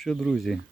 що, друзі,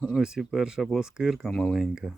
ось і перша плоскирка маленька.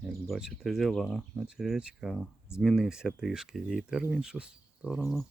Як бачите, взяла на черв'ячка. Змінився трішки вітер в іншу сторону.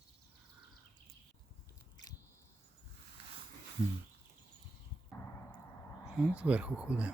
Он зверху ходить.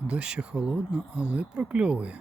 Вода ще холодна, але прокльовує.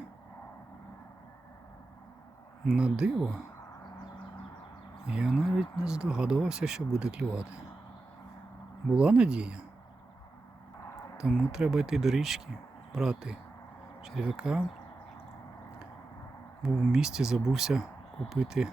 На диво. Я навіть не здогадувався, що буде клювати. Була надія. Тому треба йти до річки, брати черв'яка. Був в місті, забувся купити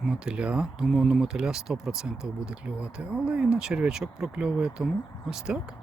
мотиля. Думав, на мотиля 100% буде клювати, але і на черв'ячок прокльовує, тому ось так.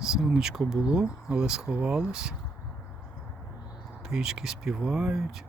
Сонечко було, але сховалось. Птички співають.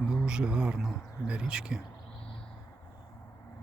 Дуже гарно для річки.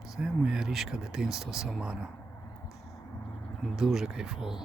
Це моя річка дитинства Самара. Дуже кайфово.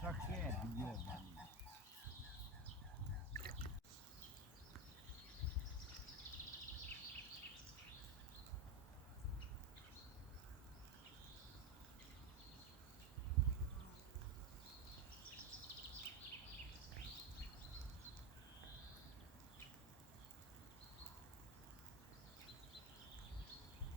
Шахет, ёбаный.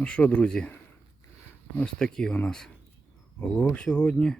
Ну що, друзі, ось такі у нас улов сьогодні.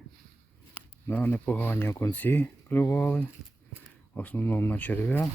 Да, непогані оконці клювали. В основному на черв'я.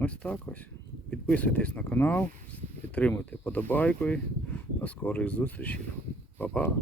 Ось так ось. Підписуйтесь на канал, підтримуйте подобайкою. До скорих зустрічей. Па-па!